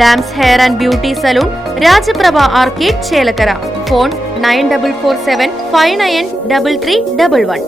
Dams hair and beauty salon Rajaprabha arcade Chelakkara. Phone nine double four seven five nine double three double one.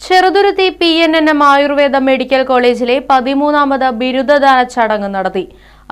Cheruthuruthy P N N M Ayurveda medical കോളേജിലെ പതിമൂന്നാമത് ബിരുദദാന ചടങ്ങ് നടത്തി.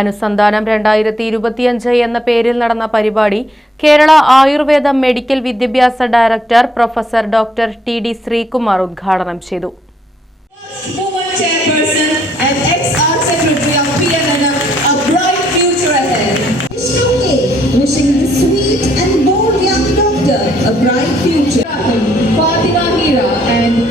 അനുസന്ധാനം രണ്ടായിരത്തി ഇരുപത്തിയഞ്ച് എന്ന പേരിൽ നടന്ന പരിപാടി കേരള ആയുർവേദ മെഡിക്കൽ വിദ്യാഭ്യാസ director professor doctor T D Sreekumar ഉദ്ഘാടനം ചെയ്തു.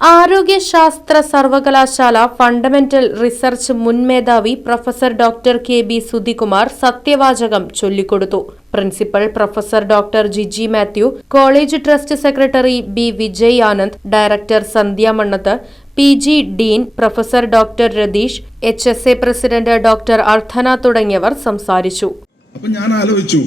ആരോഗ്യശാസ്ത്ര സർവകലാശാല ഫണ്ടമെന്റൽ റിസർച്ച് മുൻ മേധാവി professor doctor K B Sudhikumar സത്യവാചകം ചൊല്ലിക്കൊടുത്തു. Principal professor doctor Jiji Mathew college trust secretary B Vijay Anand director Sandhya Mannath P G dean professor doctor Ratheesh H S A president doctor Arthana തുടങ്ങിയവർ സംസാരിച്ചു. അപ്പൊ ഞാൻ ആലോചിച്ചു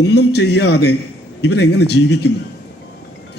ഒന്നും ചെയ്യാതെ ഇവരെങ്ങനെ ജീവിക്കുന്നു?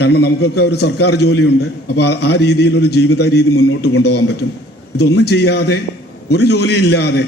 കാരണം നമുക്കൊക്കെ ഒരു സർക്കാർ ജോലിയുണ്ട്. അപ്പോൾ ആ രീതിയിൽ ഒരു ജീവിത രീതി മുന്നോട്ട് കൊണ്ടുപോകാൻ പറ്റും. ഇതൊന്നും ചെയ്യാതെ ഒരു ജോലിയില്ലാതെ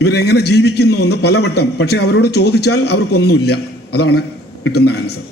ഇവരെങ്ങനെ ജീവിക്കുന്നു എന്ന് പലവട്ടം. പക്ഷെ അവരോട് ചോദിച്ചാൽ അവർക്കൊന്നുമില്ല. അതാണ് കിട്ടുന്ന ആൻസർ.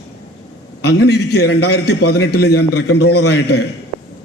അങ്ങനെ ഇരിക്കെ രണ്ടായിരത്തി പതിനെട്ടിൽ ഞാൻ ഡ്രഗ് കൺട്രോളറായിട്ട്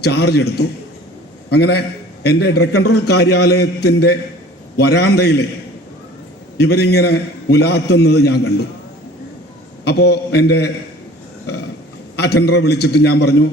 ചാർജ് എടുത്തു. അങ്ങനെ എന്റെ ഡ്രഗ് കൺട്രോൾ കാര്യാലയത്തിന്റെ വരാന്തയിൽ ഇവരിങ്ങനെ ഉലാത്തുന്നത് ഞാൻ കണ്ടു. അപ്പോൾ എന്റെ അറ്റൻഡറെ വിളിച്ചിട്ട് ഞാൻ പറഞ്ഞു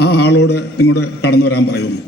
ആ ആളോട് ഇങ്ങോട്ട് കടന്നു വരാൻ പറയുന്നു.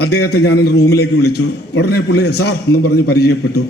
അദ്ദേഹത്തെ ഞാൻ എന്റെ റൂമിലേക്ക് വിളിച്ചു. ഉടനെ പുള്ളി സാർ എന്നും പറഞ്ഞ് പരിചയപ്പെട്ടു.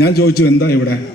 ഞാൻ ചോദിച്ചു എന്താ ഇവിടെ?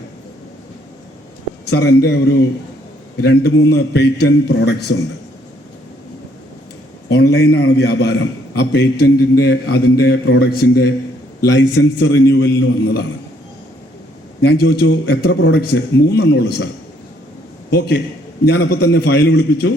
സാർ എന്റെ ഒരു രണ്ട് മൂന്ന് പേറ്റന്റ് പ്രോഡക്ട്സ് ഉണ്ട്. ഓൺലൈനാണ് വ്യാപാരം. ആ പേറ്റന്റിന്റെ അതിന്റെ പ്രോഡക്ട്സിന്റെ ലൈസൻസ് റിന്യൂവലിന് വന്നതാണ്. ഞാൻ ചോദിച്ചു എത്ര പ്രോഡക്ട്സ്? മൂന്നെണ്ണമുള്ളൂ സാർ. ഓക്കെ. ഞാനപ്പോൾ തന്നെ ഫയൽ വിളിപ്പിച്ചു.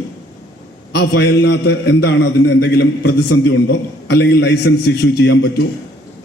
ആ ഫയലിനകത്ത് എന്താണ് അതിന് എന്തെങ്കിലും പ്രതിസന്ധി ഉണ്ടോ? അല്ലെങ്കിൽ ലൈസൻസ് ഇഷ്യൂ ചെയ്യാൻ പറ്റുമോ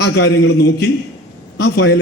ആ കാര്യങ്ങൾ നോക്കി. ആ ഫയൽ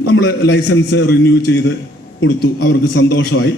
നമ്മൾ ലൈസൻസ് റിന്യൂ ചെയ്ത് കൊടുത്തു. അവർക്ക് സന്തോഷമായി.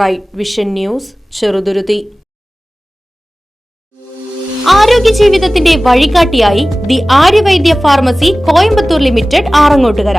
റൈറ്റ് വിഷൻ ന്യൂസ് ചെറുതുരുത്തി ആരോഗ്യ ജീവിതത്തിന്റെ വഴികാട്ടിയായി the Arya Vaidya pharmacy Coimbatore limited Arangottukara.